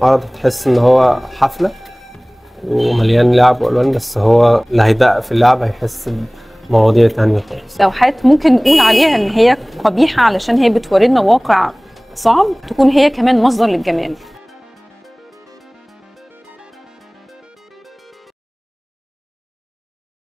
معرض تحس إن هو حفلة ومليان لعب وألوان بس هو اللي هيدقق في اللعب هيحس بمواضيع تانية خالص. لوحات ممكن نقول عليها إن هي قبيحة علشان هي بتورينا واقع صعب تكون هي كمان مصدر للجمال.